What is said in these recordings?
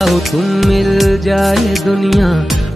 चाहो तुम मिल जाए दुनिया,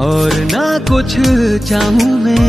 और ना कुछ चाहूँ मैं,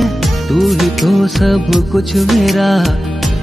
तू ही तो सब कुछ मेरा,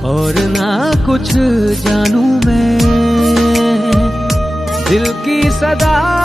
और ना कुछ जानू मैं। दिल की सदा